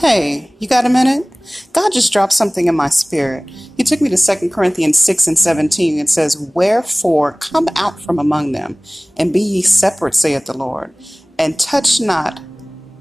Hey, you got a minute? God just dropped something in my spirit. He took me to 2 Corinthians 6 and 17. It says, Wherefore come out from among them, and be ye separate, saith the Lord, and touch not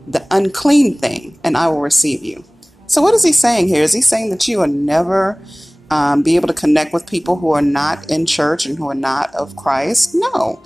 the unclean thing, and I will receive you. So, what is he saying here? Is he saying that you will never um, be able to connect with people who are not in church and who are not of Christ? No,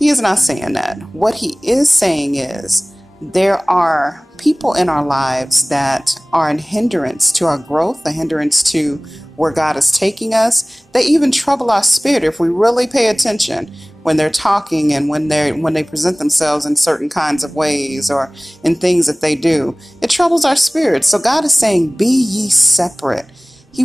he is not saying that. What he is saying is, there are people in our lives that are a hindrance to our growth, a hindrance to where God is taking us. They even trouble our spirit if we really pay attention when they're talking and when they when they present themselves in certain kinds of ways or in things that they do. It troubles our spirit. So God is saying, "Be ye separate." He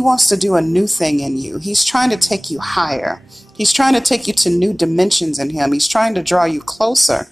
wants to do a new thing in you. He's trying to take you higher. He's trying to take you to new dimensions in him. He's trying to draw you closer.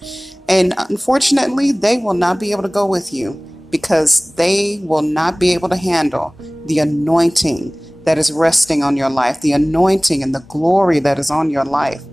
And unfortunately, they will not be able to go with you because they will not be able to handle the anointing that is resting on your life, the anointing and the glory that is on your life.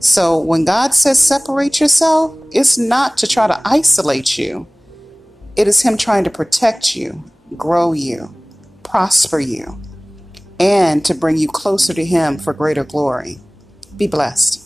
So when God says separate yourself, it's not to try to isolate you, it is Him trying to protect you, grow you, prosper you, and to bring you closer to Him for greater glory. Be blessed.